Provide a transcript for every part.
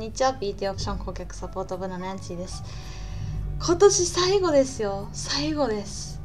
にちは。BT オプション顧客サポート部のナンチーです。今年最後ですよ。最後です。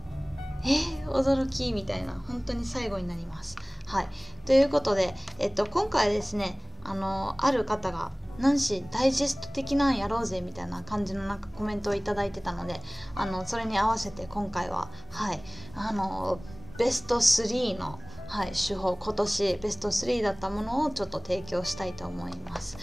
えー、驚きみたいな。本当に最後になります。はい。ということで、えっと、今回ですねあのある方がナンシーダイジェスト的なんやろうぜみたいな感じのなんかコメントを頂いてたのであのそれに合わせて今回ははい。あのベスト3のはい、手法今年ベスト3だったものをちょっと提供したいと思います。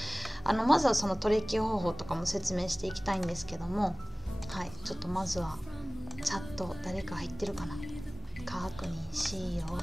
あのまずはその取引方法とかも説明していきたいんですけどもはいちょっとまずはチャット誰か入ってるかな？確認しよう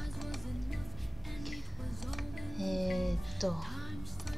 えー、っと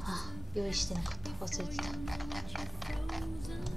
あ用意してなかった。忘れてた。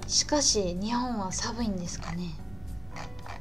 しかし日本は寒いんですかね？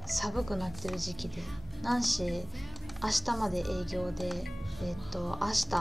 寒くなってる時期で。ナンシー明日まで営業でえっ、と明日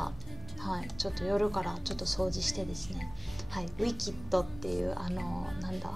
はいちょっと夜からちょっと掃除してですね。はいウィキッドっていうあのなんだ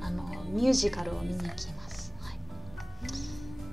あのミュージカルを見に行きます、はい、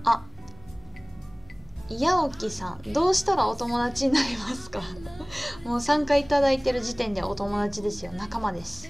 あ矢置さんどうしたらお友達になりますか？もう参加いただいてる時点でお友達ですよ。仲間です。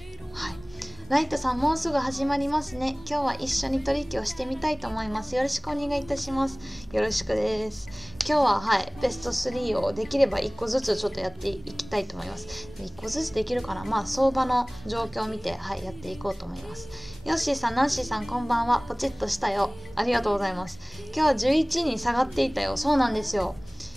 ライトさんもうすぐ始まりますね。今日は一緒に取引をしてみたいと思います。よろしくお願いいたします。よろしくです。今日ははいベスト3をできれば1個ずつちょっとやっていきたいと思います。1個ずつできるかな？まあ相場の状況を見てはいやっていこうと思います。ヨッシーさんナンシーさんこんばんは。ポチッとしたよ。ありがとうございます。今日は11に下がっていたよ。そうなんですよ。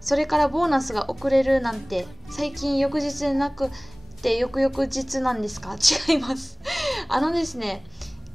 それからボーナスが遅れるなんて最近翌日でなくて翌々日なんですか？違います。あのですね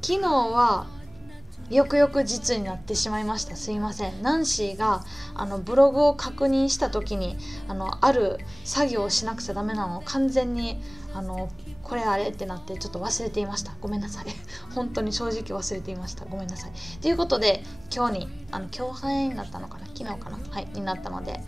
昨日は翌々日になってしまいました。すいません。ナンシーがあのブログを確認した時にあのある作業をしなくちゃダメなの。を完全にあのこれあれってなってちょっと忘れていました。ごめんなさい。本当に正直忘れていました。ごめんなさい。ということで今日にあの今日反映になったのかな？昨日かな？はいになったので。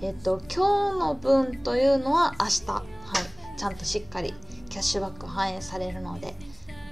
えっと今日の分というのは明日。はい。ちゃんとしっかりキャッシュバック反映されるので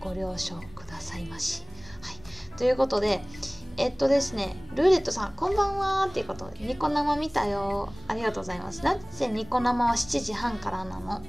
ご了承くださいまし。はい、ということでえっとですね、ルーレットさん、こんばんはっていうことで、ニコ生見たよ。ありがとうございます。なぜニコ生は7時半からなの？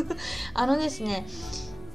あのですね、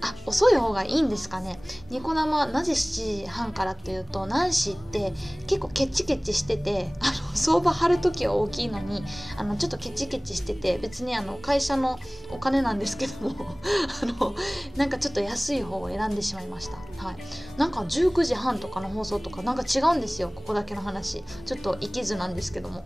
あ遅い方がいいんですかねニコ生なぜ7時半からっていうとナンシーって結構ケチケチしててあの相場張る時は大きいのにあのちょっとケチケチしてて別にあの会社のお金なんですけども あのなんかちょっと安い方を選んでしまいました。はい。なんか19時半とかの放送とかなんか違うんですよここだけの話。ちょっといきずなんですけども。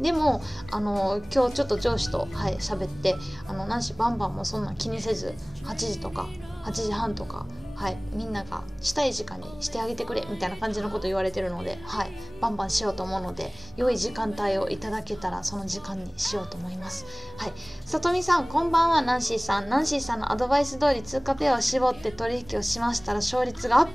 でもあの今日ちょっと上司とはい喋ってあのナンシバンバンもそんな気にせず8時とか8時半とか、はい、みんながしたい時間にしてあげてくれみたいな感じのこと言われてるので、はい、バンバンしようと思うので良い時間帯をいただけたらその時間にしようと思います。はい、さとみさんこんばんはナンシーさんナンシーさんのアドバイス通り通貨ペアを絞って取引をしましたら勝率がアッ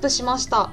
プしました。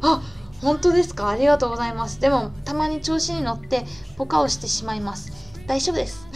あ本当ですか？ありがとうございます。でもたまに調子に乗ってポカをしてしまいます。大丈夫です。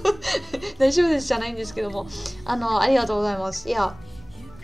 大丈夫ですじゃないんですけどもあのありがとうございますいや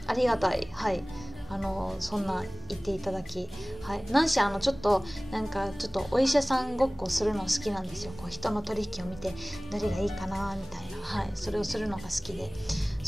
ありがたい。はい。あのそんな言っていただき、はい、なんしあのちょっとなんかちょっとお医者さんごっこするの好きなんですよ。こう人の取引を見て誰がいいかなみたいな、はい、それをするのが好きで。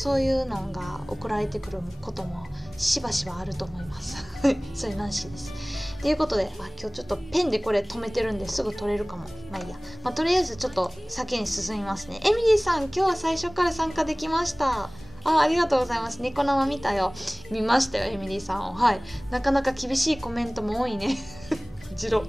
そういうのが送られてくることもしばしばあると思います。そうい。うナンシーです。ということであ今日ちょっとペンでこれ止めてるんですぐ取れるかも。まあいいや、まあ、とりあえずちょっと先に進みますね。エミリーさん今日は最初から参加できました。あありがとうございます。ニコ生見たよ。見ましたよ、エミリーさんはい。なかなか厳しいコメントも多いね。ジロ。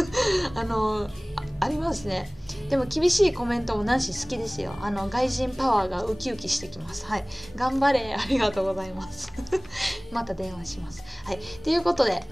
あのありますね。でも厳しいコメントもなし好きですよ。あの外人パワーがウキウキしてきます。はい。頑張れ。ありがとうございます。また電話します。はい。ということで、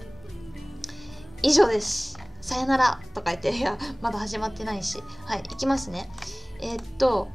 以上です。さよならとか言って、いや、まだ始まってないし。はい。いきますね。えー、っと、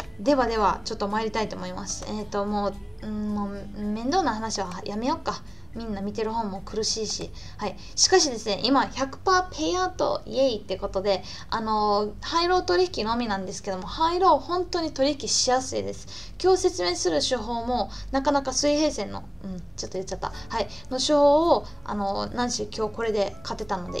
ではではちょっと参りたいと思います。えっ、ー、ともう,、ん、もう面倒な話はやめようか。みんな見てる方も苦しいし、はい、しかしですね今100%ペイアウトイエイってことであのハイロー取引のみなんですけどもハイロー本当に取引しやすいです。今日説明する手法もなかなか水平線の、うん、ちょっと言っちゃった。はい。の手法をあの何し今日これで勝てたので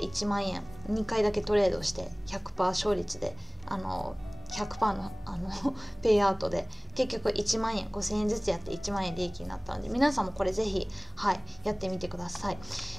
1万円。2回だけトレードして100%勝率であの100%のあの ペイアウトで結局1万円5000円ずつやって1万円利益になったので皆さんもこれぜひ、はい、やってみてください。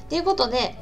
ということで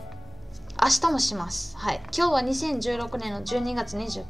明日もします。はい、今日は2016年の12月29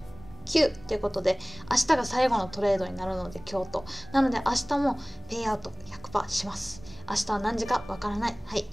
9ということで明日が最後のトレードになるので今日となので明日もペイアウト100%します。明日は何時かわからない。はい。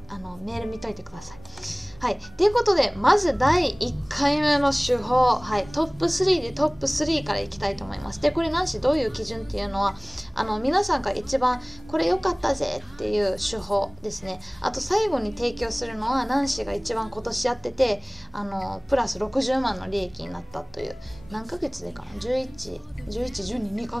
あのメール見といてください。はい。ということで、まず第1回目の手法、はい。トップ3でトップ3からいきたいと思います。で、これ何しどういう基準っていうのは、あの、皆さんが一番これ良かったぜっていう手法ですね。あと最後に提供するのは、ナンシーが一番今年やってて、あの、プラス60万の利益になったという、何ヶ月でかな ?11、11、12、2ヶ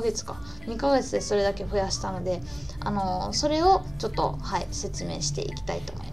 月か。2ヶ月でそれだけ増やしたので、あの、それをちょっと、はい、説明していきたいと思います。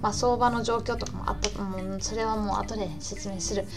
まあ、相場の状況とかもあったと思うそれはもう後で説明する。はい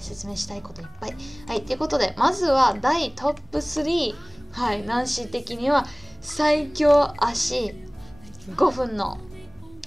説明したいこといっぱい。はいということでまずは第トップ3はいナンシー的には最強足。5分の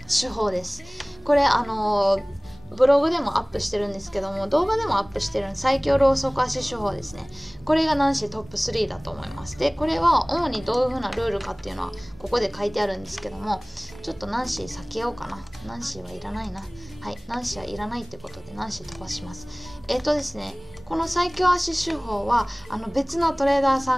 手法です。これあのーブログでもアップしてるんですけども動画でもアップしてる最強ローソク足手法ですね。これがナンシートップ3だと思います。でこれは主にどういう風なルールかっていうのはここで書いてあるんですけどもちょっとナンシー避けようかな。ナンシーはいらないな。はいナンシーはいらないってことでナンシー飛ばします。えっ、とですねこの最強足手法はあの別のトレーダーさ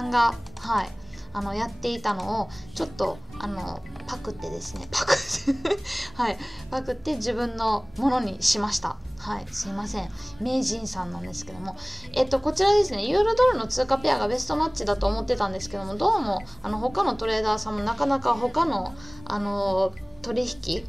んがはいあのやっていたのをちょっとあのパクってですね。パクって。はい。パクって自分のものにしました。はい。すいません。名人さんなんですけども。えっとこちらですね。ユーロドルの通貨ペアがベストマッチだと思ってたんですけどもどうもあの他のトレーダーさんもなかなか他のあの取引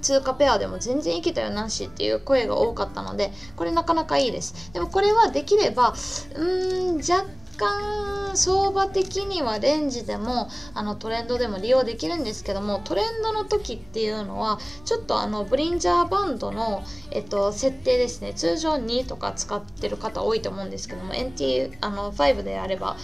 通貨ペアでも全然いけたよなしっていう声が多かったのでこれなかなかいいです。でもこれはできればうん若干相場的にはレンジでもあのトレンドでも利用できるんですけどもトレンドの時っていうのはちょっとあのブリンジャーバンドの、えっと、設定ですね。通常2とか使ってる方多いと思うんですけども NT5 であれば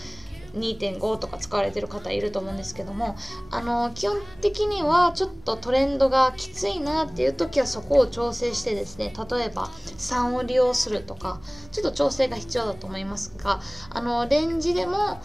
2.5とか使われてる方いると思うんですけどもあの基本的にはちょっとトレンドがきついなっていう時はそこを調整してですね例えば3を利用するとかちょっと調整が必要だと思いますがあのレンジでも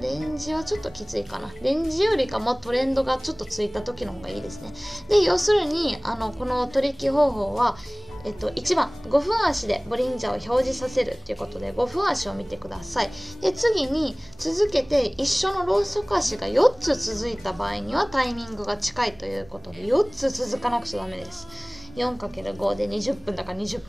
レンジはちょっときついかな。レンジよりかもトレンドがちょっとついた時の方がいいですね。で要するにあのこの取引方法はえっと、1番5分足でボリンジャーを表示させるということで5分足を見てください。で次に続けて一緒のローソク足が4つ続いた場合にはタイミングが近いということで4つ続かなくちゃダメです。4×5 で20分だから20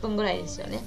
分ぐらいですよね。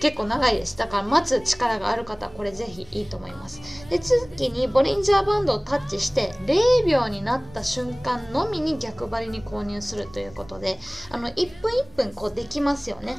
結構長いですだから待つ力がある方はこれぜひいいと思います。で次にボリンジャーバンドをタッチして0秒になった瞬間のみに逆張りに購入するということであの1分1分こうできますよね。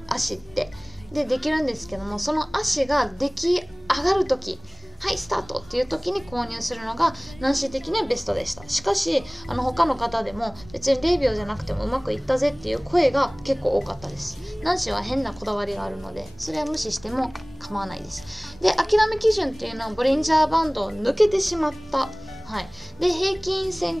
足って。でできるんですけどもその足が出来上がる時はいスタートっていう時に購入するのがナンシー的にはベストでした。しかしあの他の方でも別に0秒じゃなくてもうまくいったぜっていう声が結構多かったです。ナンシーは変なこだわりがあるのでそれは無視しても構わないです。で諦め基準っていうのはボリンジャーバンドを抜けてしまった。はい、で平均線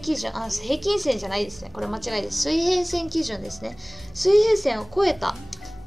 基準あ平均線じゃないですね。これ間違いです。水平線基準ですね。水平線を超えた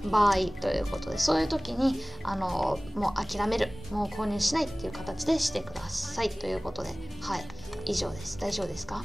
場合ということでそういう時にあのもう諦めるもう購入しないっていう形でしてくださいということではい。以上です。大丈夫ですか？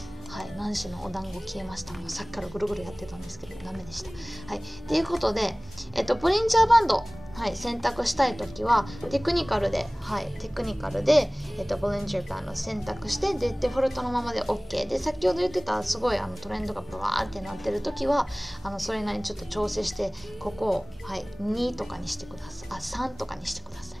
はい、男子のお団子消えました。もうさっきからぐるぐるやってたんですけど、ダメでした。はい、ということで、えっと、ボリンジャーバンド、はい、選択したいときは、テクニカルで、はい、テクニカルで、えっと、ボリンジャーバンド選択して、で、デフォルトのままで OK。で、先ほど言ってた、すごいあのトレンドがブワーってなってるときは、あのそれなりにちょっと調整して、ここを、はい、2とかにしてください。あ、3とかにしてください。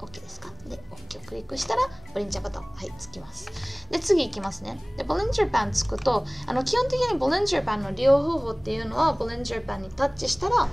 OK ですか？で、OK をクリックしたら、ボリンジャーバタン、はい、つきます。で、次いきますね。で、ボリンジャーパンつくと、あの基本的にボリンジャーパンの利用方法っていうのは、ボリンジャーパンにタッチしたら、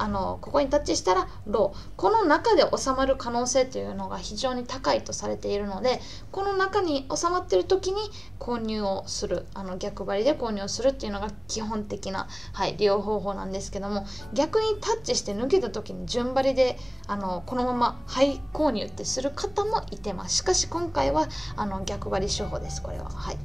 あのここにタッチしたらロー。この中で収まる可能性というのが非常に高いとされているのでこの中に収まってる時に購入をする。あの逆張りで購入をするっていうのが基本的な、はい、利用方法なんですけども逆にタッチして抜けた時に順張りであのこのまま廃購入ってする方もいてます。しかし今回はあの逆張り手法ですこれは。はい。っ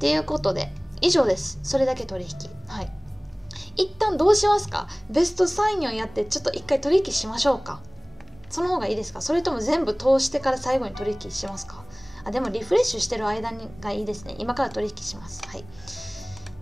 ていうことで以上です。それだけ取引。はい。一旦どうしますか？ベストサインをやってちょっと一回取引しましょうか。その方がいいですか？それとも全部通してから最後に取引しますか？あでもリフレッシュしてる間にがいいですね。今から取引します。はい。っ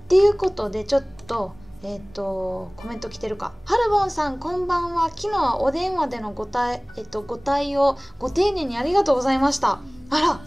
ていうことでちょっとえっ、ー、とコメント来てるか？はるぼんさんこんばんは。昨日はお電話でのご対,、えっと、ご対応ご丁寧にありがとうございました。あら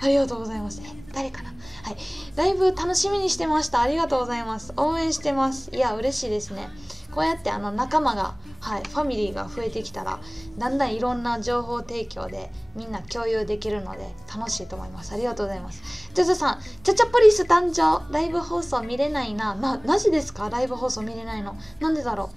ありがとうございます。え誰かな？はい。ライブ楽しみにしてました。ありがとうございます。応援してます。いや嬉しいですね。こうやってあの仲間が、はい、ファミリーが増えてきたらだんだんいろんな情報提供でみんな共有できるので楽しいと思います。ありがとうございます。ジョジョさんチャチャポリス誕生。ライブ放送見れないな。なマジですか？ライブ放送見れないの。なんでだろ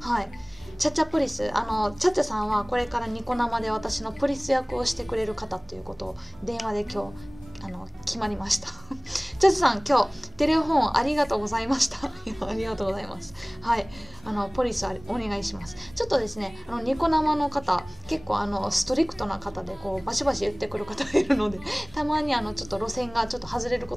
う？はい。チャチャプリスあのチャチャさんはこれからニコ生で私のプリス役をしてくれる方っていうことを電話で今日あの決まりました。チャズさん今日テレフォンありがとうございました。ありがとうございます。はい。あのポリスお願いします。ちょっとですねあのニコ生の方結構あのストリクトな方でこうバシバシ言ってくる方がいるので たまにあのちょっと路線がちょっと外れるこ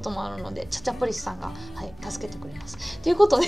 ともあるのでチャチャポリスさんが、はい、助けてくれます。ということで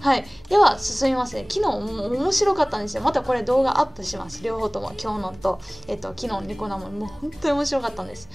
はい。では進みますね。昨日も面白かったんですよ。またこれ動画アップします。両方とも今日のと、えっと、昨日ニコ生もう本当に面白かったんです。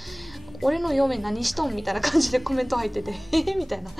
俺の嫁何しとん？みたいな感じでコメント入っててえ？ー、みたいな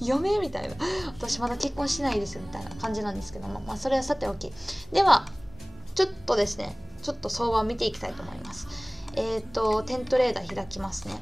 嫁？みたいな。私まだ結婚しないですみたいな感じなんですけども。まあそれはさておき。ではちょっとですね。ちょっと相場を見ていきたいと思います。えっ、ー、とテントレーダー開きますね。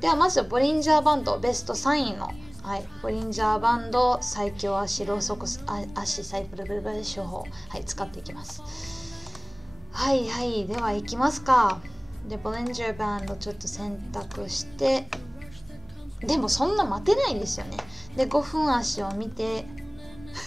ではまずボリンジャーバンドベスト3位の。はい、ボリンジャーバンド最強足ローソクス足サイクルブルブル手法。はい。使っていきます。はいはい。では行きますか。でボレンジャーバンドちょっと選択してでもそんな待てないですよね。で5分足を見て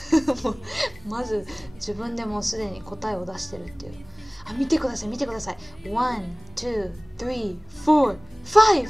まず自分でもうすでに答えを出してるっていう。あ見てください見てください。1,2,3,4,5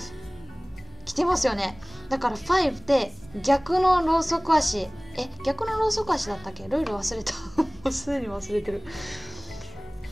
来てますよね。だから5で逆のローソク足。え逆のローソク足だったっけ？ルール忘れた。もうすでに忘れてる。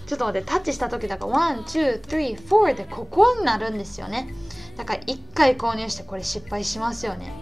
ちょっと待ってタッチした時だから1、2、3、4でここになるんですよね。だから1回購入してこれ失敗しますよね。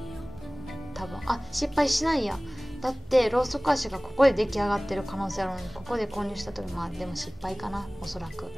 多分。あ失敗しないや。だってローソク足がここで出来上がってる可能性あるのにここで購入した時まあでも失敗かなおそらく。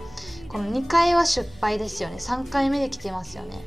この2回は失敗ですよね。3回目で来てますよね。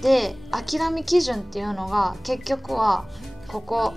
で諦め基準っていうのが結局はここ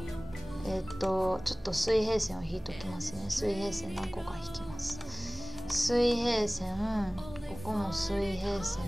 えっ、とちょっと水平線を引いときますね。水平線何個か引きます。水平線ここも水平線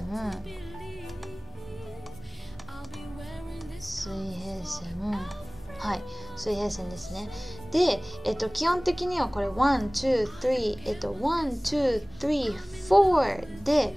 水平線はい水平線ですね。で、えっと、基本的にはこれ123えっと1234で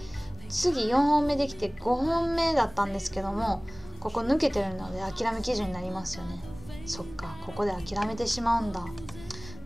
次4本目できて5本目だったんですけどもここ抜けてるので諦め基準になりますよね。そっかここで諦めてしまうんだ。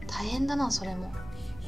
大変だなそれも。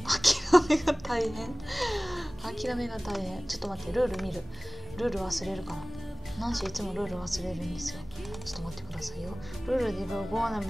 諦めが大変。諦めが大変。ちょっと待ってルール見る。ルール忘れるかな。ナンシーいつもルール忘れるんですよ。ちょっと待ってくださいよ。ルールで5な、うん、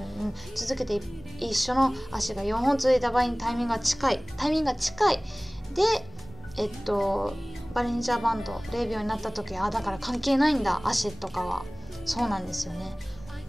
続けて一緒の足が4本続いた場合にタイミングが近い。タイミングが近い。でえっとバレンジャーバンド0秒になった時あだから関係ないんだ足とかは。そうなんですよね。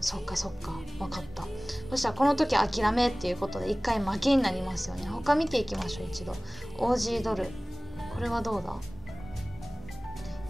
そっかそっか。分かった。そしたらこの時諦めっていうことで一回負けになりますよね。他見ていきましょう一度。オージードル。これはどうだ？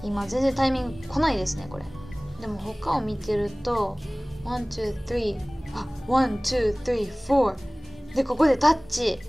今全然タイミング来ないですねこれ。でも他を見てると123あ1234でここでタッチ。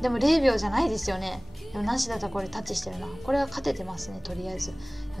でも0秒じゃないですよね。でもなしだったらこれタッチしてるな。これは勝ててますねとりあえず。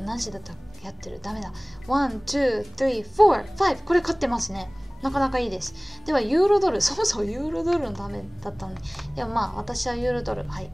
なしだったらやってる。ダメだ。1,2,3,4,5これ勝ってますね。なかなかいいです。ではユーロドル。そもそもユーロドルのためだったのに。でもまあ私はユーロドル。はい。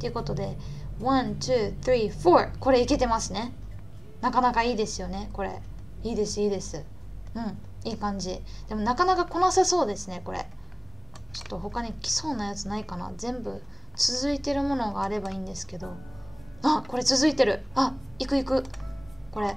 ということで1,2,3,4これいけてますね。なかなかいいですよね。これ。いいですいいです。うん。いい感じ。でもなかなか来なさそうですねこれ。ちょっと他に来そうなやつないかな。全部続いてるものがあればいいんですけど。あこれ続いてる。あ行く行く。これ。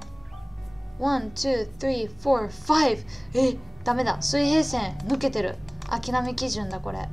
1,2,3,4,5えダメだ。水平線抜けてる。諦め基準だこれ。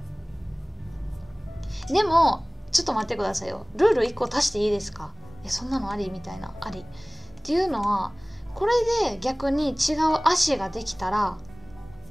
でもちょっと待ってくださいよ。ルール1個足していいですか？えそんなのありみたいな。あり。っていうのはこれで逆に違う足ができたら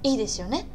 いいですよね。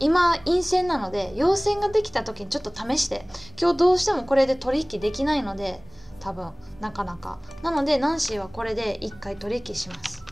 今陰線なので陽線ができた時にちょっと試して今日どうしてもこれで取引できないので多分なかなか。なのでナンシーはこれで1回取引します。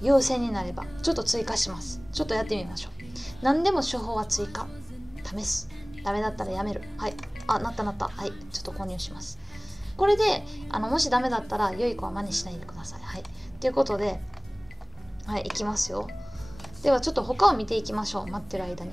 陽線になればちょっと追加します。ちょっとやってみましょう。何でも処方は追加。試す。ダメだったらやめる。はい。あなったなった。はい。ちょっと購入します。これであのもしダメだったら良い子は真似しないでください。はい。ということではいいきますよ。ではちょっと他を見ていきましょう。待ってる間に。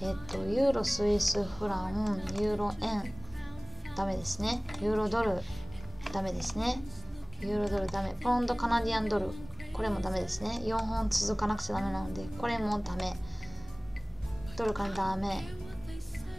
えっ、とユーロスイスフランユーロ円。ダメですね。ユーロドル。ダメですね。ユーロドルダメ。ポンドカナディアンドル。これもダメですね。4本続かなくちゃダメなのでこれもダメ。ドルカダメ。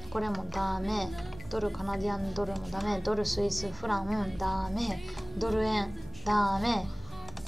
これもダメ。ドルカナディアンドルもダメ。ドルスイスフランダメ。ドル円ダメ。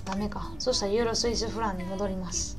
ダメか。そしたらユーロスイスフランに戻ります。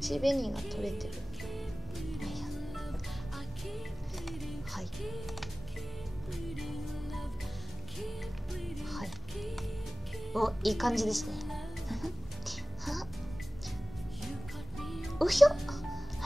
口紅が取れてる。はい。はい。おいい感じですね。うひょ。は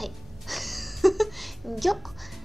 い。ぎょ。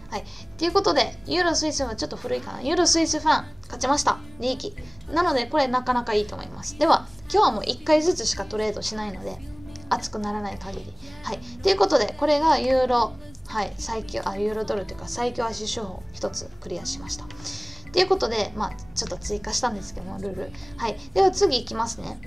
はい。ということでユーロスイスはちょっと古いかな。ユーロスイスファン勝ちました。利益。なのでこれなかなかいいと思います。では今日はもう1回ずつしかトレードしないので熱くならない限り。はい。ということでこれがユーロはい最強あユーロドルというか最強足手法1つクリアしました。ということでまあちょっと追加したんですけどもルール。はい。では次いきますね。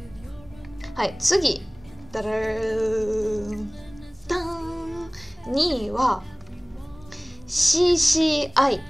はい。次。ダラーン。ダーン2位は CCI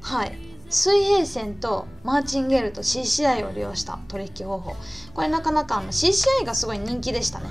はい。水平線とマーチンゲールと CCI を利用した取引方法。これなかなかあの CCI がすごい人気でしたね。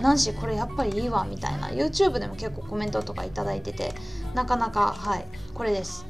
ナンシーこれやっぱりいいわみたいな。YouTube でも結構コメントとか頂いててなかなかはいこれです。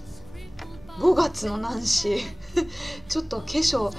5月のナンシー。ちょっと化粧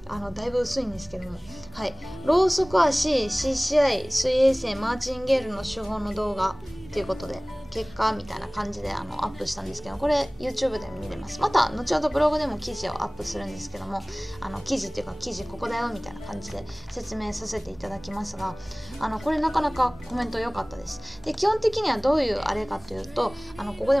あのだいぶ薄いんですけども。はい。ローソク足 CCI 水衛星マーチンゲールの手法の動画ということで。結果みたいな感じであのアップしたんですけどこれ YouTube でも見れます。また後ほどブログでも記事をアップするんですけどもあの記事っていうか記事ここだよみたいな感じで説明させていただきますがあのこれなかなかコメント良かったです。で基本的にはどういうあれかというとあのここで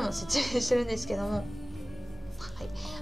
も説明してるんですけどもはい。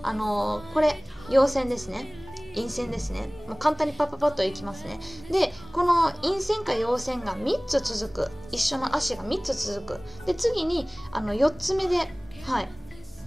あのこれ陽線ですね。陰線ですね。もう簡単にパッパパッといきますね。でこの陰線か陽線が3つ続く。一緒の足が3つ続く。で次にあの4つ目ではい。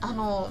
あの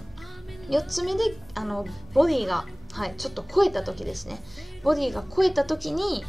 4つ目であのボディがはいちょっと超えた時ですね。ボディが超えた時に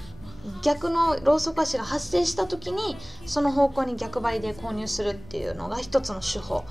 逆のローソク足が発生した時にその方向に逆張りで購入するっていうのが一つの手法。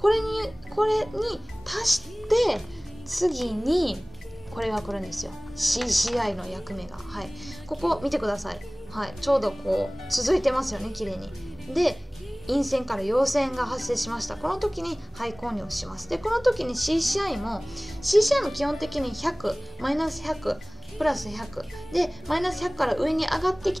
これにこれに足して次にこれが来るんですよ。CCI の役目が。はい。ここ見てください。はい。ちょうどこう続いてますよね綺麗に。で陰線から陽線が発生しました。この時にはい購入をします。でこの時に CCI も CCI も基本的に100マイナス100プラス100でマイナス100から上に上がってき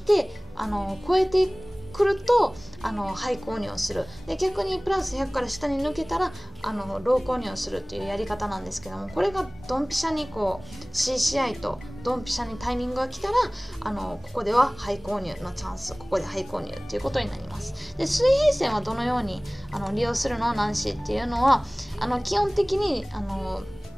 てあの超えていくくるとあのハイ購入をする。で逆にプラス100から下に抜けたらあのロー購入をするっていうやり方なんですけどもこれがドンピシャにこう CCI とドンピシャにタイミングが来たらあのここではハイ購入のチャンスここでハイ購入っていうことになります。で水平線はどのようにあの利用するの？ナンシーっていうのはあの基本的にあの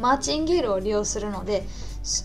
マーチンゲールを利用するので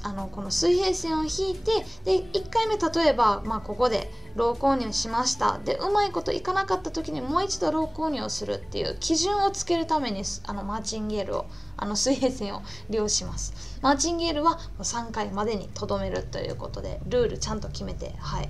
あのこの水平線を引いてで1回目例えば、まあ、ここでロー購入しました。でうまいこといかなかった時にもう一度ロー購入をするっていう基準をつけるためにあのマーチンゲールをあの水平線を利用します。マーチンゲールは3回までにとどめるということでルールちゃんと決めてはい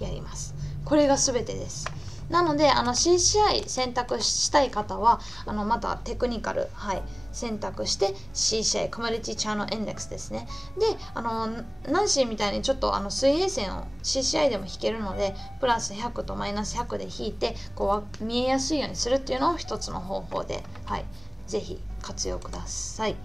やります。これが全てです。なのであの CCI 選択したい方はあのまたテクニカル、はい、選択して CCI コモディティチャンネルインデックスですねであのナンシーみたいにちょっとあの水平線を CCI でも引けるのでプラス100とマイナス100で引いてこう見えやすいようにするっていうのを一つの方法で、はい、ぜひ活用ください。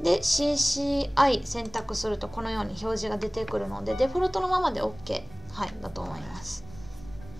で CCI 選択するとこのように表示が出てくるのでデフォルトのままで OK、はい、だと思います。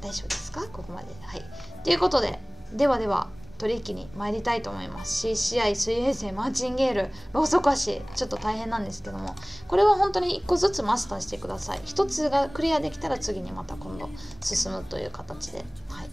大丈夫ですか？ここまで。はい。ということで、ではでは、取引に参りたいと思います。C 試合水平線マーチンゲール。ローソク足。ちょっと大変なんですけども。これは本当に1個ずつマスターしてください。1つがクリアできたら次にまた今度進むという形で、はい、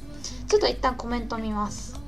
ちょっと一旦コメント見ます。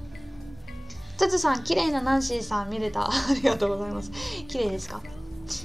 つつさん綺麗なナンシーさん見れた。ありがとうございます。綺麗ですか？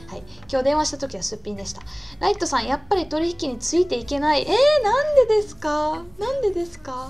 はい、今日電話した時はすっぴんでした。ライトさん、やっぱり取引についていけない。えー、なんでですか？なんでですか？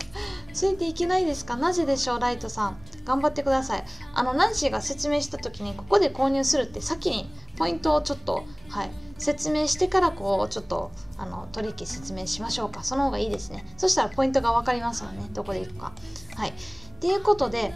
ついていけないですか？なぜでしょう、ライトさん。頑張ってください。あの、ナンシーが説明した時に、ここで購入するって先にポイントをちょっと、はい、説明してからこうちょっとあの取引説明しましょうか。その方がいいですね。そしたらポイントが分かりますもんね。どこで行くか。はい。っていうことで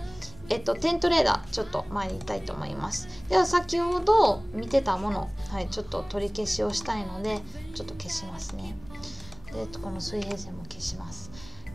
えっと、テントレーダーちょっと参りたいと思います。では先ほど見てたもの、はい、ちょっと取り消しをしたいのでちょっと消しますね。でこの水平線も消します。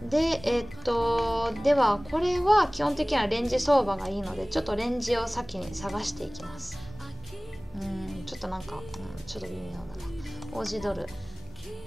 でえっとではこれは基本的にはレンジ相場がいいのでちょっとレンジを先に探していきます。うんちょっとなんか、うん、ちょっと微妙だな。オージドル。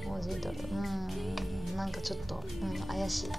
オージドル。うんなんかちょっと、うん、怪しい。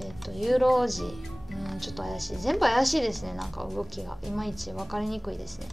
えっ、ー、とユーロ王子。うんちょっと怪しい。全部怪しいですね。なんか動きが。いまいち分かりにくいですね。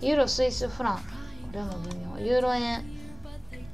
ユーロスイスフラン。これも微妙。ユーロ円。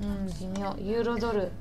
うん微妙。ユーロドル。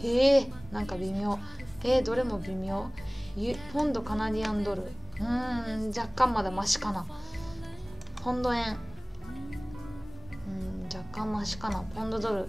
えー、なんか微妙。えー、どれも微妙。ポンドカナディアンドル。うん若干まだマシかな。ポンド円。うん若干マシかな。ポンドドル。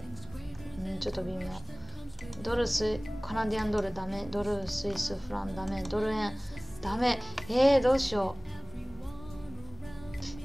うんちょっと微妙。ドルスカナディアンドルダメドルスイスフランダメドル円ダメ。えー、どうしよ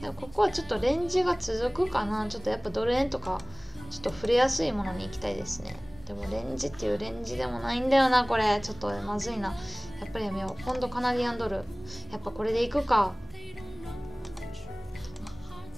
う。ここはちょっとレンジが続くかな。ちょっとやっぱドル円とかちょっと触れやすいものに行きたいですね。でもレンジっていうレンジでもないんだよなこれ。ちょっとまずいな。やっぱりやめよう。今度カナディアンドル。やっぱこれでいくか。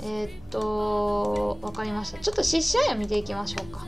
えー、っと分かりました。ちょっと CCI を見ていきましょうか。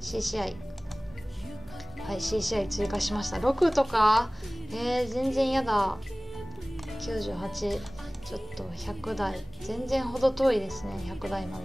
CCI はい C 試合追加しました。6とか？えー、全然やだ。98ちょっと100台。全然ほど遠いですね。100台まで。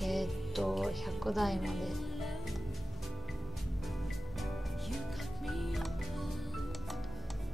えー、っと100台まで。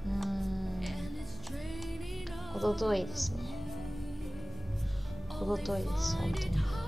うん。ほど遠いですね。ほど遠いです本当に。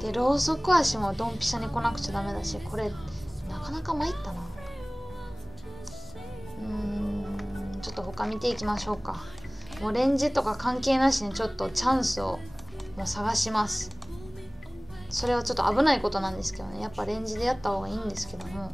でローソク足もドンピシャに来なくちゃダメだしこれなかなか参ったな。うんちょっと他見ていきましょうか。もうレンジとか関係なしにちょっとチャンスをもう探します。それはちょっと危ないことなんですけどね。やっぱレンジでやった方がいいんですけども。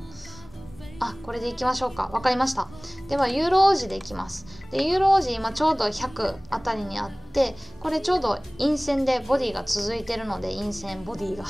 あこれでいきましょうか。分かりました。ではユーロ王子でいきます。でユーロ王子今ちょうど100あたりにあってこれちょうど陰線でボディが続いてるので陰線ボディが。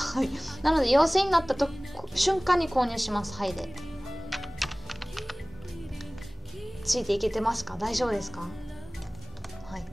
なので陽性になったと瞬間に購入します。はいで。ついていけてますか？大丈夫ですか？はい。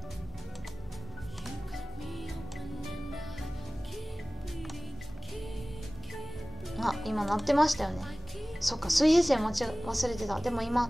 あ今鳴ってましたよね。そっか水平線持ち忘れてた。でも今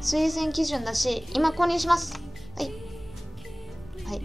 水平線基準だし今購入します。はい。はい。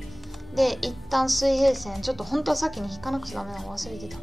で一旦水平線ちょっと本当は先に引かなくちゃダメなの忘れてた。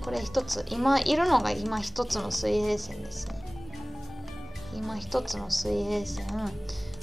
これ一つ。今いるのが今一つの水平線ですね。今一つの水平線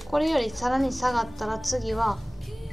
これよりさらに下がったら次は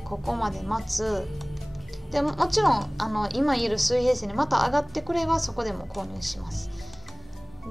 ここまで待つ。でももちろんあの今いる水平線にまた上がってくればそこでも購入します。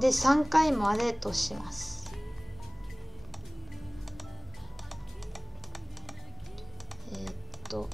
で3回までとします。えー、っと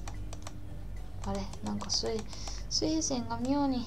あれ？なんか水水平線が妙に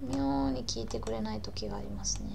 妙に聞いてくれない時がありますね。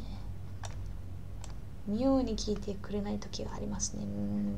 妙に聞いてくれない時がありますね。うん。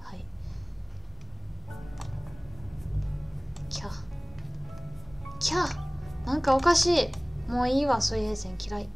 はい。キャ。キャ。なんかおかしい。もういいわ水平線嫌い。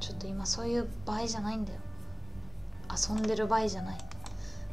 ちょっと今そういう場合じゃないんだよ。遊んでる場合じゃない。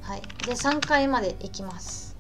はい。で3回まで行きます。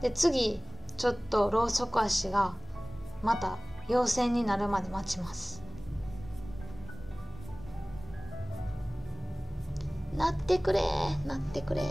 で次ちょっとローソク足がまた陽性になるまで待ちます。なってくれなってくれ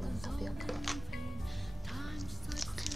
でも食べようか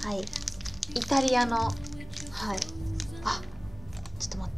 なはい。イタリアのはい。あちょっと待っ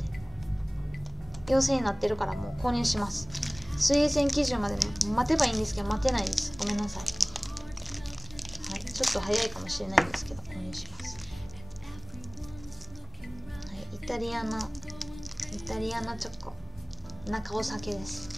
て。陽性になってるからもう購入します。水平線基準まで、待てばいいんですけど待てないです。ごめんなさい、はい、ちょっと早いかもしれないんですけど購入します。はい。イタリアのイタリアのチョコ。中お酒です。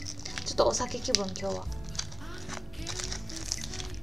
ちょっとお酒気分今日は。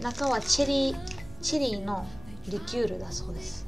中はチェリーチェリーのリキュールだそうです。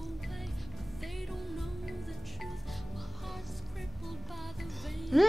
うん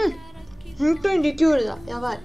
本当にリキュールだ。やばい。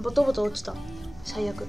ボトボト落ちた。最悪。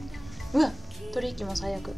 うわ取引も最悪。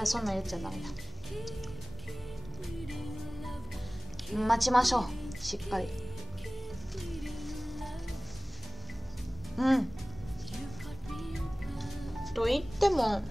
あそんなん言っちゃダメだ。待ちましょう。しっかり。うん。と言っても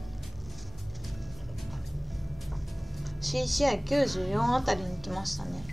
CCI94 あたりに来ましたね。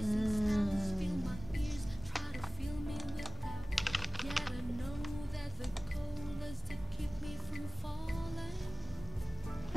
うん。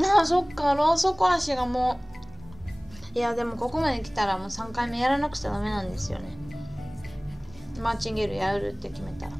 ああそっか。ローソク足がもう。いやでもここまで来たらもう3回目やらなくちゃダメなんですよね。マーチンゲールやるって決めたら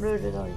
ルール通り。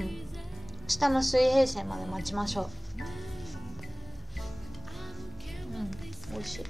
うん。下の水平線まで待ちましょう。うん。美味しい。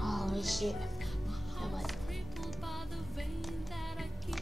あー美味しい。やばい。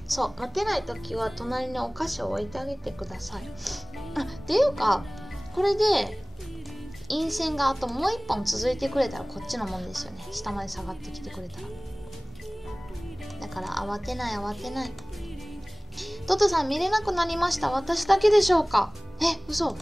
そう。待てない時は隣にお菓子を置いてあげてください。あっていうかこれで陰線があともう一本続いてくれたらこっちのもんですよね。下まで下がってきてくれたら。だから慌てない慌てない。トトさん見れなくなりました。私だけでしょうか。え嘘。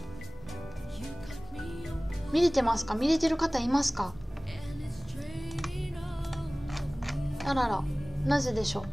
見れてますか？見れてる方いますか？あらら。なぜでしょ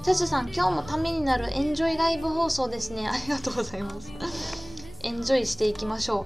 う？チャチャさん今日もためになるエンジョイライブ放送ですね。ありがとうございます。エンジョイしていきましょ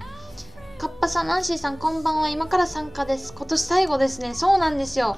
う。カッパさんナンシーさんこんばんは。今から参加です。今年最後ですね。そうなんですよ。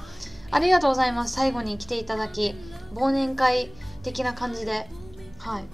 ありがとうございます。最後に来ていただき忘年会的な感じで。はい。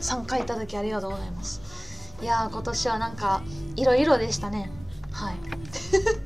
参加いただきありがとうございます。いやー今年はなんかいろいろでしたね。はい。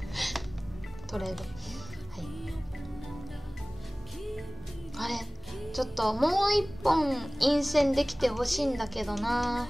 トレード。はい。あれちょっともう一本陰線できてほしいんだけどな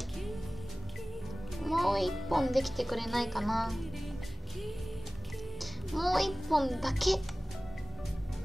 もう一本。できてくれないかな。もう一本だけ。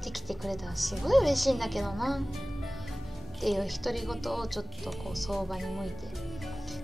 できてくれたらすごい嬉しいんだけどな。っていう独り言をちょっとこう相場に向いて。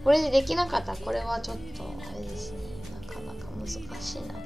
これでできなかったらこれはちょっとあれですね。なかなか難しいなこ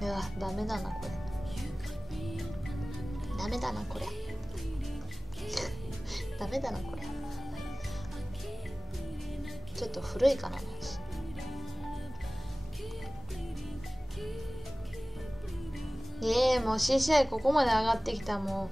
れ。うん。うわダメだなこれ。ダメだなこれ。ダメだなこれ。ちょっと古いかな。ええー、もう CCI ここまで上がってきたも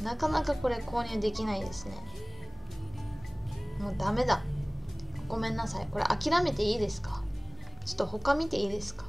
うなかなかこれ購入できないですね。もうダメだ。ごめんなさい。これ諦めていいですか？ちょっと他見ていいですか？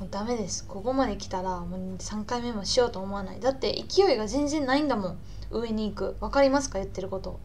もうダメです。ここまで来たらもう3回目もしようと思わない。だって勢いが全然ないんだもん。上に行く。分かりますか？言ってること。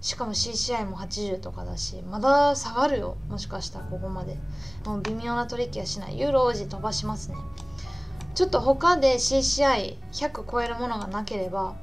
しかも CCI も80とかだしまだ下がるよ。もしかしたらここまで。もう微妙な取引はしない。ユーロ王子飛ばしますね。ちょっと他で CCI100 超えるものがなければ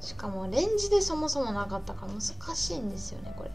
しかもレンジでそもそもなかったから難しいんですよねこれ。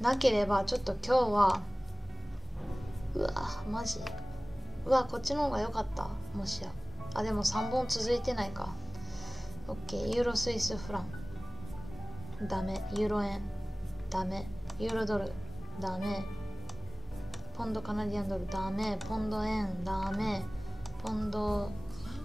なければちょっと今日はうわマジ。うわこっちの方が良かった。もしや。あでも3本続いてないか。OK ユーロスイスフラン。ダメ。ユーロ円。ダメ。ユーロドル。ダメ。ポンドカナディアンドル。ダメ。ポンド円。ダメ。ポンド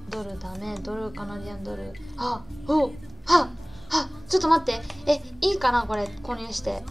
ドル。ダメ。ドルカナディアンドル。あおははちょっと待って。えいいかな？これ。購入して。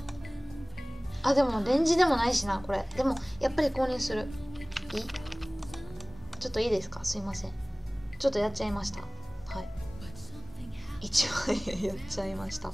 あでもレンジでもないしなこれ。でもやっぱり購入する。いい？ちょっといいですか？すいません。ちょっとやっちゃいました。1万円やっちゃいました。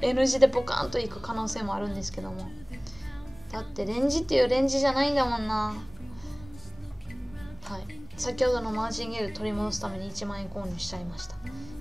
N 字でポカンといく可能性もあるんですけども。だってレンジっていうレンジじゃないんだもんな。はい。先ほどのマージンゲール取り戻すために1万円購入しちゃいました。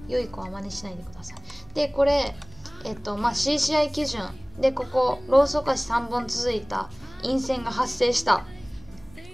良い子は真似しないでください。でこれえっとまあ CCI 基準。でここローソク足3本続いた陰線が発生した。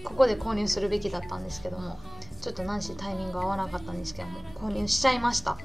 ここで購入するべきだったんですけども。ちょっと何しタイミング合わなかったんですけども。購入しちゃいました。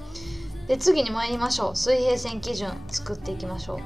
で次に参りましょう。水平線基準作っていきましょう。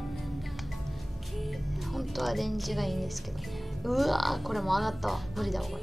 本当はレンジがいいんですけどね。うわこれも上がったわ。無理だわこれ。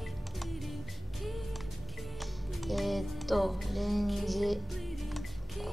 えー、っとレンジ。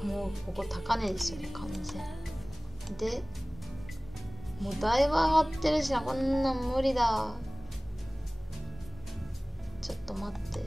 もうここ高値ですよね完全。でもうだいぶ上がってるしな。こんなん無理だ。ちょっと待って。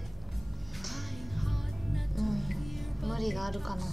うん無理があるかな。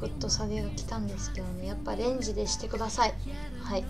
クッと下げが来たんですけどね。やっぱレンジでしてください。はい。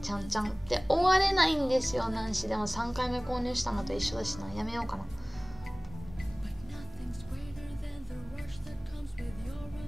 ちゃんちゃんって終われないんですよ。なんしでも3回目購入したのと一緒だしな。やめようかな。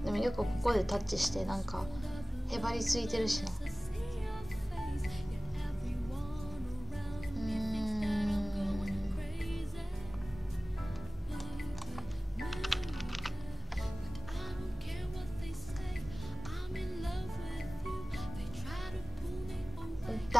でもよくここでタッチしてなんかへばりついてるしな。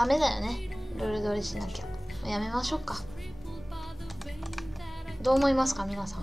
ダメだよね。ルール通りしなきゃ。やめましょうか。どう思いますか皆さん。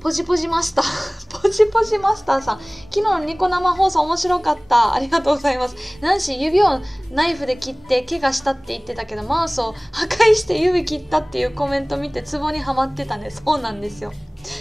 ポジポジマスター。ポジポジマスターさん。昨日のニコ生放送面白かった。ありがとうございます。ナンシー指をナイフで切って怪我したって言ってたけどマウスを破壊して指切ったっていうコメント見てツボにはまってたね。そうなんですよ。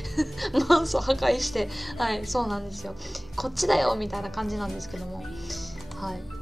マウスを破壊して。はいそうなんですよ。こっちだよみたいな感じなんですけども。はい。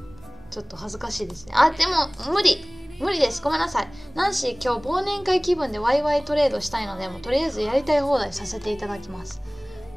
ちょっと恥ずかしいですね。あでも無理。無理です。ごめんなさい。ナンシー今日忘年会気分でワイワイトレードしたいのでもうとりあえずやりたい放題させていただきます。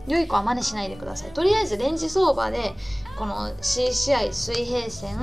良い子は真似しないでください。とりあえずレンジ相場でこの C 試合水平線、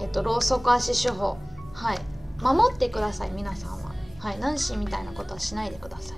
えっと、ローソク足手法はい。守ってください皆さんは。はい。ナンシーみたいなことはしないでください。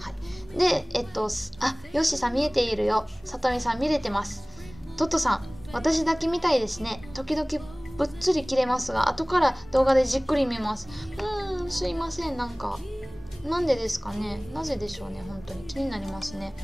はい。でえっとあヨシさん見えているよ。さとみさん見れてます。トトさん私だけみたいですね。時々ぶっつり切れますが後から動画でじっくり見ます。うーんすいません。なんかなんでですかね。なぜでしょうね本当に。気になりますね。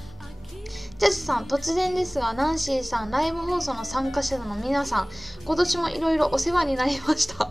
ジャズさん突然ですがナンシーさんライブ放送の参加者の皆さん今年もいろいろお世話になりました。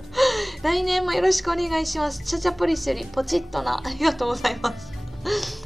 来年もよろしくお願いします。チャチャポリスよりポチッとな。ありがとうございます。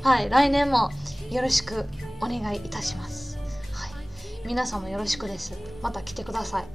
はい来年もよろしくお願いいたします。皆さんもよろしくです。また来てください。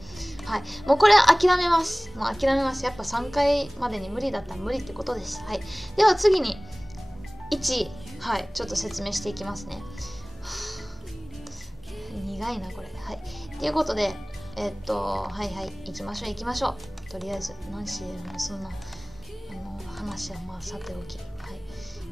はい。もうこれ諦めます。もう諦めます。やっぱ3回までに無理だったら無理ってことです。はい。では次に1はい。ちょっと説明していきますね。苦いなこれ。はい。ということでえっとはいはい。行きましょう行きましょう。とりあえず何してるの？そんなあの話はまあさておき。はい。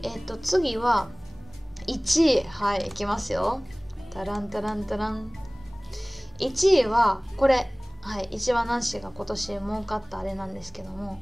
えっと次は1位。はい。いきますよ。タランタランタラン。1位はこれはい一番ナンシーが今年儲かったあれなんですけども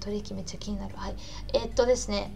取引めっちゃ気になる。はい。えー、っとですね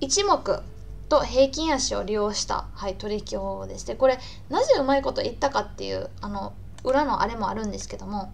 一目と平均足を利用した、はい、取引方法です。でこれなぜうまいこと言ったかっていうあの裏のあれもあるんですけども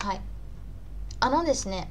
はい。あのですね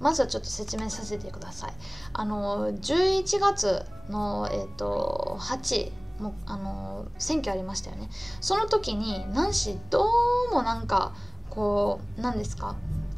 まずはちょっと説明させてください。あの11月のえっ、と8もあの選挙ありましたよね。その時にナンシーどうもなんかこう何ですか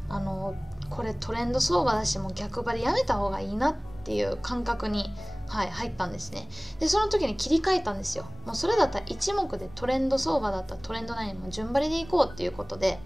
あのこれトレンド相場だしもう逆張りやめた方がいいなっていう感覚に、はい、入ったんですね。でその時に切り替えたんですよ。もうそれだったら一目でトレンド相場だったらトレンド内にも順張りでいこうっていうことで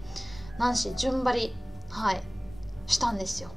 ナンシー順張りはいしたんですよ。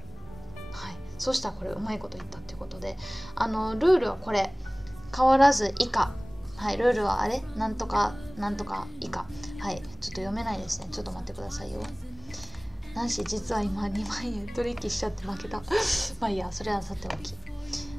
はい。そしたらこれうまいこと言ったっていうことであのルールはこれ。変わらず以下。はい、ルールはあれ？なんとかなんとか以下。はい、ちょっと読めないですね。ちょっと待ってくださいよ。なし、実は今2万円取引しちゃって負けた。まあいいや、それはさておき。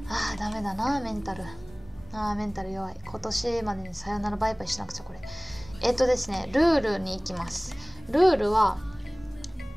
ああ、ダメだな、メンタル。ああ、メンタル弱い。今年までにさよならバイバイしなくちゃ、これ。えっ、とですね、ルールに行きます。ルールは、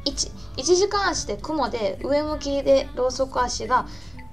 1、1時間足で雲で上向きでローソク足が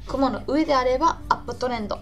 雲の上であればアップトレンド。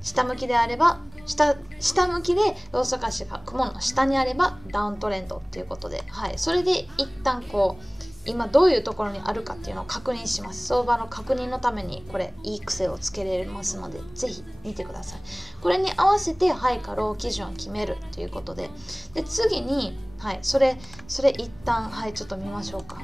下向きであれば下下向きでローソク足が雲の下にあればダウントレンドっていうことで、はい、それで一旦こう今どういうところにあるかっていうのを確認します。相場の確認のためにこれいい癖をつけられますのでぜひ見てください。これに合わせてハイかロー基準を決めるということで。で次にはい。それそれ一旦はいちょっと見ましょうか。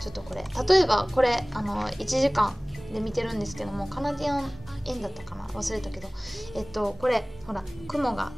ちょっとこれ。例えばこれあの1時間で見てるんですけどもカナディアン円だったかな？忘れたけど。えっとこれほら雲が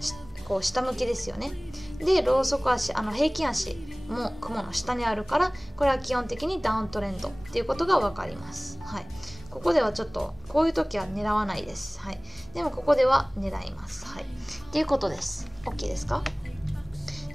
こう下向きですよね。でローソク足あの平均足も雲の下にあるからこれは基本的にダウントレンドっていうことが分かります。はい。ここではちょっとこういう時は狙わないです。はい。でもここでは狙います。はい。っていうことです。OK ですか？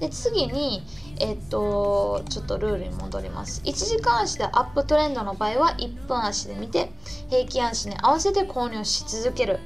で次にえっとちょっとルールに戻ります。1時間足でアップトレンドの場合は1分足で見て平均足に合わせて購入し続ける。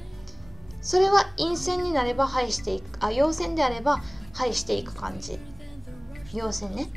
それは陰線になればハイしていくあ陽線であればハイしていく感じ。陽線ね。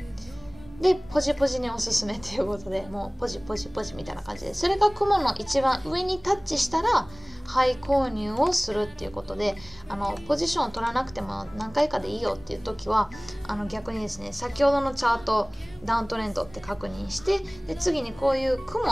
でポジポジにおすすめということでもうポジポジポジみたいな感じで。それが雲の一番上にタッチしたら廃購入をするっていうことであのポジションを取らなくても何回かでいいよっていう時はあの逆にですね先ほどのチャートダウントレンドって確認してで次にこういう雲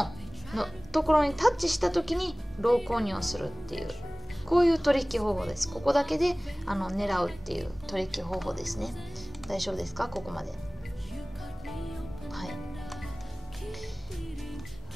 のところにタッチした時にロー購入をするっていうこういう取引方法です。ここだけであの狙うっていう取引方法ですね。大丈夫ですか？ここまで。はい。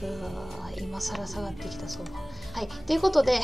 うわ今更下がってきた相場はい。ということで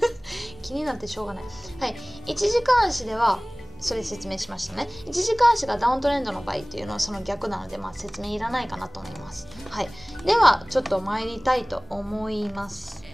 気になってしょうがない。はい。1時間足ではそれ説明しましたね。1時間足がダウントレンドの場合っていうのはその逆なので、まあ、説明いらないかなと思います。はい。ではちょっと参りたいと思います。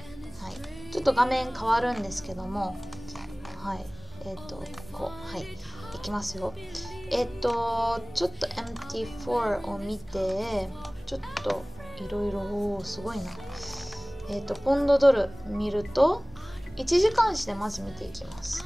はい。ちょっと画面変わるんですけども。はい。えっ、ー、とこう。はい。いきますよ。えっ、とちょっと MT4 を見てちょっといろいろおすごいな。えっ、とポンドドル見ると1時間足でまず見ていきます。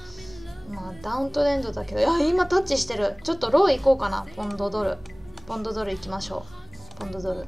まあダウントレンドだけどいや今タッチしてる。ちょっとロー行こうかな。ポンドドル。ポンドドル行きましょう。ポンドドル。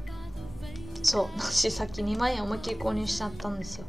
そう。私さっき2万円思いっきり購入しちゃったんですよ。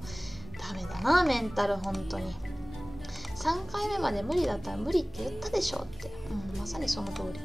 ダメだなメンタル本当に。3回目まで無理だったら無理って言ったでしょって、うん、まさにその通り。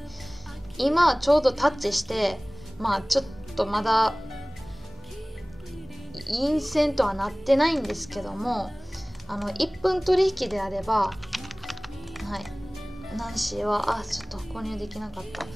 今ちょうどタッチしてまあちょっとまだ陰線とはなってないんですけどもあの1分取引であればはい。ナンシーはあちょっと購入できなかった。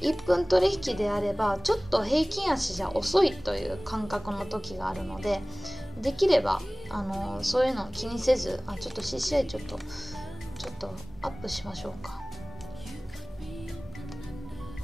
1分取引であればちょっと平均足じゃ遅いという感覚の時があるのでできればあのそういうの気にせずあちょっと CCI ちょっとちょっとアップしましょうか。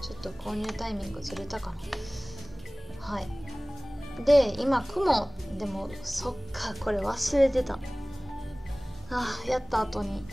ちょっと購入タイミングずれたかな。はい。で今雲でもそっかこれ忘れてた。あやった後に。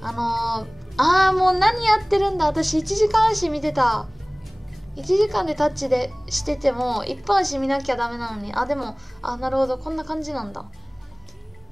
あのー、あーもう何やってるんだ。私1時間足見てた。1時間でタッチでしてても1分足見なきゃダメなのに。あでもあなるほど。こんな感じなんだ。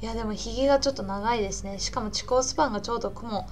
いやでもひげがちょっと長いですね。しかも地高スパンがちょうど雲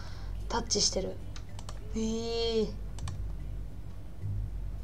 タッチしてる。へえ。ー、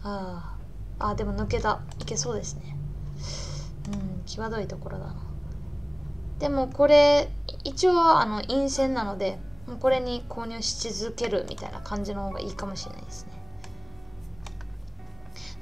ああでも抜けた。いけそうですね。うん際どいところだな。でもこれ一応あの陰線なのでもうこれに購入し続けるみたいな感じの方がいいかもしれないですね。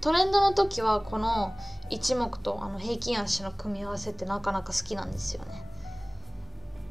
トレンドの時はこの一目とあの平均足の組み合わせってなかなか好きなんですよね。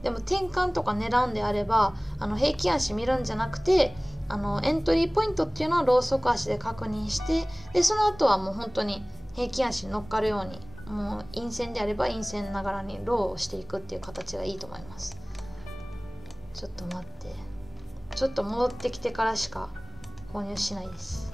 でも転換とか狙うんであればあの平均足見るんじゃなくてあのエントリーポイントっていうのはローソク足で確認してでその後はもう本当に平均足に乗っかるようにもう陰線であれば陰線ながらにローをしていくっていう形がいいと思います。ちょっと待って。ちょっと戻ってきてからしか購入しないです。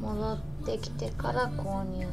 戻ってきてから購入。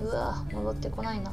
うわ戻ってこないな。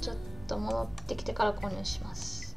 ちょっと戻ってきてから購入します。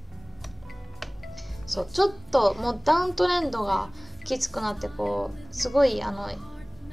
そうちょっともうダウントレンドがきつくなってこうすごいあの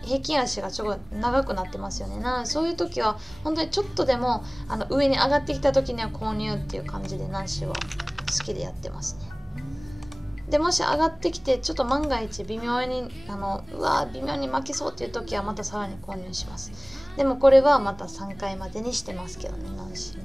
平均足がちょっと長くなってますよね。なのでそういう時は本当にちょっとでもあの上に上がってきた時には購入っていう感じでナンシーは好きでやってますね。でもし上がってきてちょっと万が一微妙にあのうわ微妙に負けそうっていう時はまたさらに購入します。でもこれはまた3回までにしてますけどね何しろ。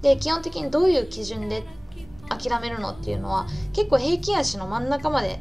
で基本的にどういう基準で諦めるのっていうのは結構平均足の真ん中まで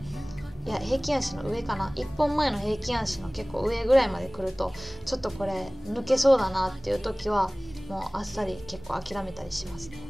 いや平均足の上かな。1本前の平均足の結構上ぐらいまで来るとちょっとこれ抜けそうだなっていう時はもうあっさり結構諦めたりしますね。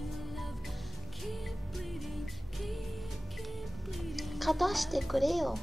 勝たしてくれよ。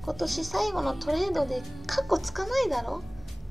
今年最後のトレードでカッコつかないだろ？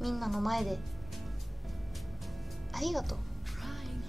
みんなの前で。ありがとう。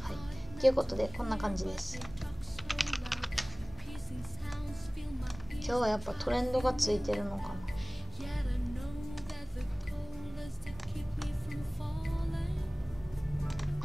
はい。ということでこんな感じです。今日はやっぱトレンドがついてるのかな。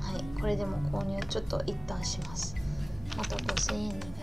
はい。これでも購入ちょっと一旦します。また5000円で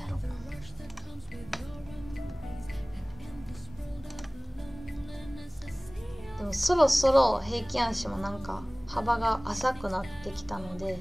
そろそろ平均足もなんか幅が浅くなってきたので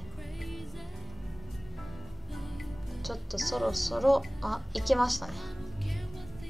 ちょっとそろそろあいけましたね。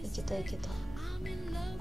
いけたいけた。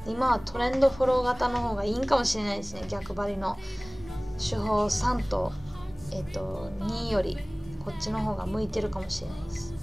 今はトレンドフォロー型の方がいいんかもしれないですね。逆張りの手法3と,、えっと2よりこっちの方が向いてるかもしれないです。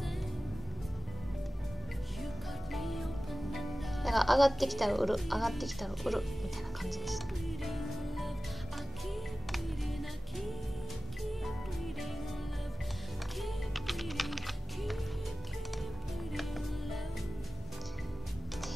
だから上がってきたら売る上がってきたら売るみたいな感じです。っ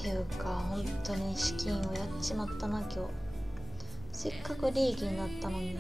ていうか本当に資金をやっちまったな今日。せっかく利益になったのに。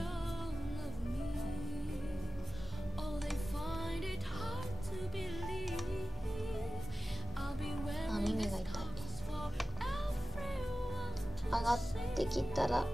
上がってきたら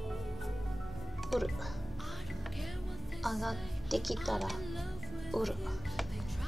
売る。上がってきたら売る。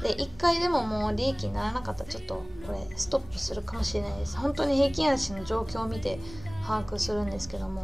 で1回でももう利益にならなかったらちょっとこれストップするかもしれないです。本当に平均足の状況を見て把握するんですけども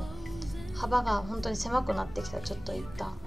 幅が本当に狭くなってきたらちょっと一旦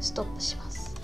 ストップします。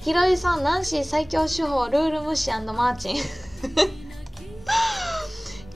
ひろゆさんナンシー最強手法ルール無視マーチン。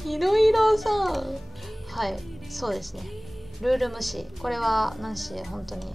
いろいろさはいそうですね。ルール無視。これはナンシー本当に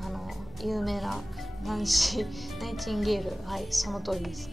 あの有名なナンシー・ ナイチンゲール。はいその通りです。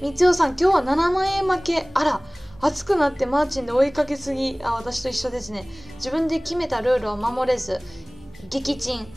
みつおさん今日は7万円負け。あら熱くなってマーチンで追いかけすぎ。あ私と一緒ですね。自分で決めたルールを守れず撃沈。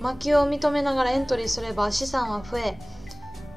負けを認めながらエントリーすれば資産は増え。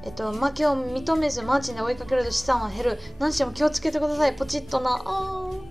えっと、負けを認めずマーチンで追いかけると資産は減る。何しても気をつけてください。ポチッとな。あー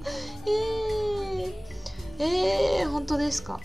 えー、えー、本当ですか。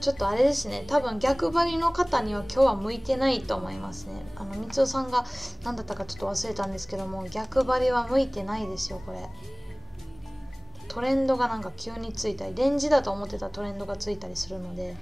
ちょっとあれですね。多分逆張りの方には今日は向いてないと思いますね。あの三尾さんが何だったかちょっと忘れたんですけども逆張りは向いてないですよこれ。トレンドがなんか急についたりレンジだと思ってたトレンドがついたりするので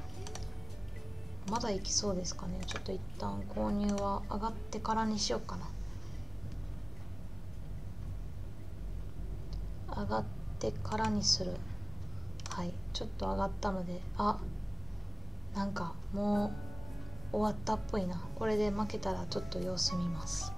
まだいきそうですかね。ちょっと一旦購入は上がってからにしようかな。上がってからにする。はい。ちょっと上がったのであなんかもう終わったっぽいな。これで負けたらちょっと様子見ます。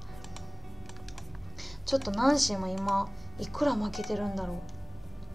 ちょっとナンシーも今いくら負けてるんだろう。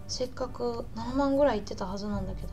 せっかく7万ぐらいいってたはずなんだけど。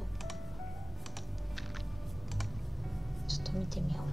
ちょっと見てみよう。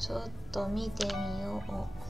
ちょっと見てみよう。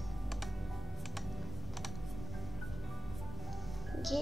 ゲ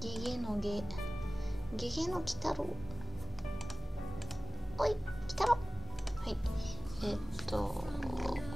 ゲゲのゲ。ゲゲの鬼太郎。おい鬼太郎。はい。えっと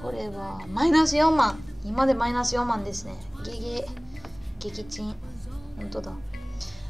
これはマイナス4万。今でマイナス4万ですね。ゲゲ。撃沈本当だ。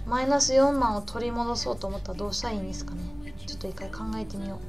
マイナス4万を取り戻そうと思ったらどうしたらいいんですかね。ちょっと一回考えてみよ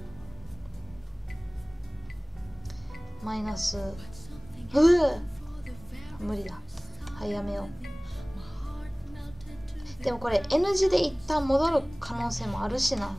う。マイナス。うう無理だ。はいやめようでもこれ N 字で一旦戻る可能性もあるしな。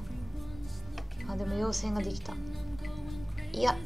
あでも陽線ができた。いや。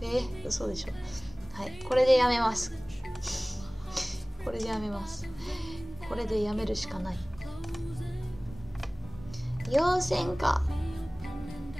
えー、嘘でしょ。はいこれでやめます。これでやめます。これでやめるしかない。陽線か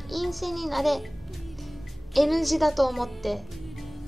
陰線になれ N 字だと思って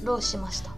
ローしました。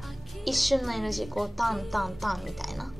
一瞬の N 字こうタンタンタンみたいな。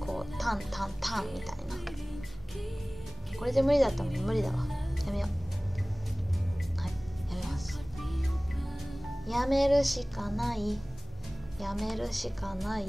こうタンタンタンみたいな。これで無理だったら無理だわ。やめよう。はいやめます。やめるしかない。やめるしかない。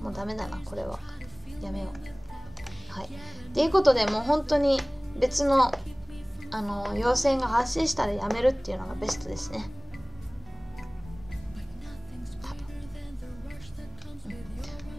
もうダメだなこれは。やめよう。はい。っていうことでもう本当に別のあの陽線が発生したらやめるっていうのがベストですね。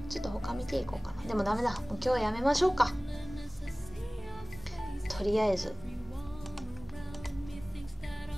ちょっと他見ていこうかな。でもダメだ。もう今日はやめましょうか。とりあえず。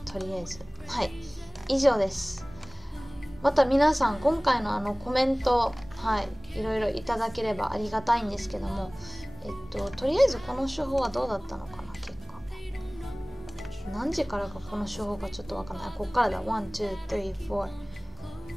とりあえず。はい。以上です。また皆さん今回のあのコメントはいいろいろいただければありがたいんですけどもえっととりあえずこの手法はどうだったのかな結果。何時からかこの手法がちょっとわかんない。こっからだ。12341 2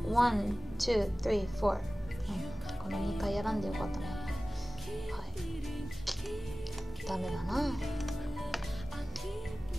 3 4この2回やらんでよかったね。はい。ダメだな。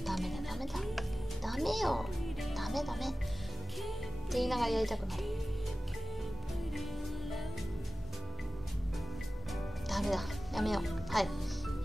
ダメだダメだ。ダメよ。ダメダメ。って言いながらやりたくなる。ダメだ。やめよう。はい。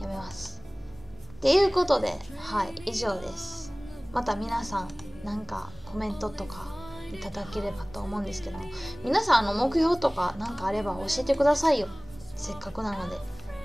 やめます。っていうことではい。以上です。また皆さんなんかコメントとかいただければと思うんですけども皆さんあの目標とか何かあれば教えてくださいよ。せっかくなので。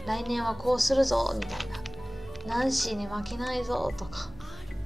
来年はこうするぞみたいな。ナンシーに負けないぞとか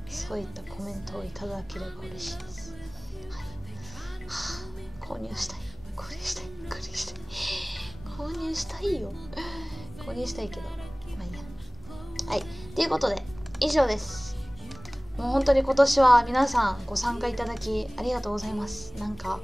そういったコメントをいただければ嬉しいです、購入したい。これしたい。これしたい購入したいよ。購入したいけど。まあいいや。はい。ということで以上です。もう本当に今年は皆さんご参加いただきありがとうございます。なんか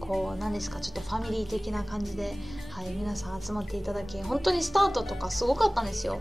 こう何ですか？ちょっとファミリー的な感じで、はい、皆さん集まっていただき本当にスタートとかすごかったんですよ。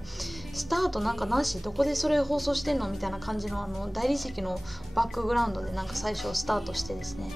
スタートなんかなしどこでそれ放送してんの？みたいな感じのあの大理石のバックグラウンドでなんか最初スタートしてですね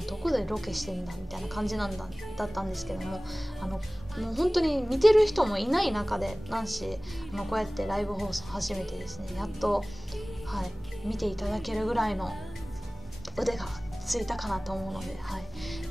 のどこでロケしてんだみたいな感じなんだだったんですけどもあのもう本当に見てる人もいない中でなんしあのこうやってライブ放送初めてですねやっと、はい、見ていただけるぐらいの腕がついたかなと思うので、はい、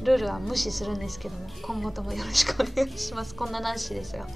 ルールは無視するんですけども今後ともよろしくお願いしますこんな男子ですが。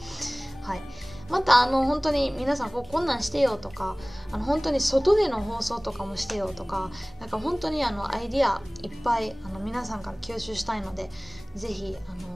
はいまたあの本当に皆さんここんなんしてよとかあの本当に外での放送とかもしてよとかなんか本当にあのアイディアいっぱいあの皆さんから吸収したいのでぜひあの、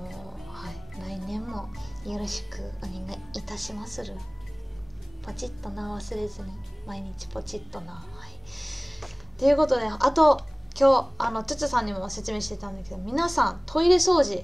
はい、来年もよろしくお願いいたしまする。ポチッとな忘れずに毎日ポチッとなはい。ということであと今日あのつつさんにも説明してたんだけど皆さんトイレ掃除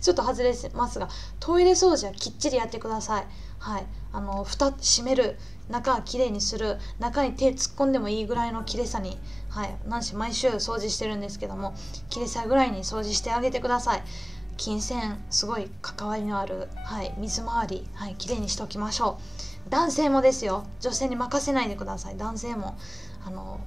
ちょっと外れますがトイレ掃除はきっちりやってください。はい。あの蓋閉める。中きれいにする。中に手突っ込んでもいいぐらいのきれさに。はい。何し毎週掃除してるんですけどもきれさぐらいに掃除してあげてください。金銭すごい関わりのある、はい、水回り、はい、きれいにしておきましょう。男性もですよ。女性に任せないでください。男性もあの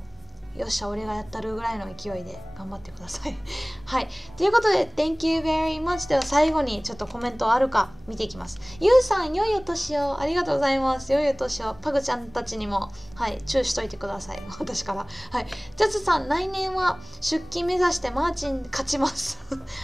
よっしゃ俺がやったるぐらいの勢いで頑張ってください。はい。ということで Thank you very much では最後にちょっとコメントあるか見ていきます。ゆうさん良いお年を。ありがとうございます。良いお年を。パグちゃんたちにもはいチューしといてください。私から。はい。ジャズさん来年は出勤目指してマーチン勝ちます。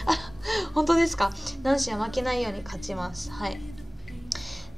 あ 本当ですか？ナンシーは負けないように勝ちます。はい。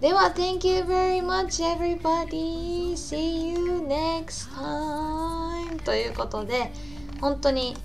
では、Thank you very much everybody. See you next time. ということで、本当に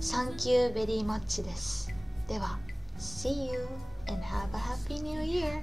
Thank you very much です。では、See you and have a happy new year.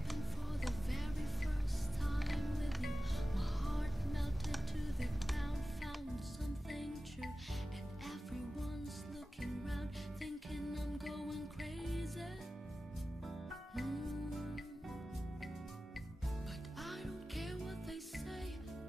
They say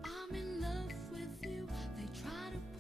I'm in love with you. They try to.